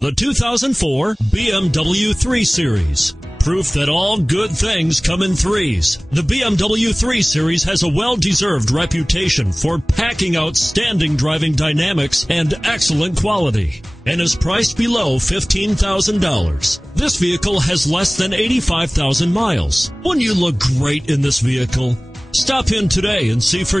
The 2004 BMW 3 Series. Proof that all good things come in threes. The BMW 3 Series has a well-deserved reputation for packing outstanding driving dynamics and excellent quality and is priced below $15,000. This vehicle has less than 85,000 miles. Wouldn't you look great in this vehicle? Stop in today and see for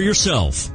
yourself.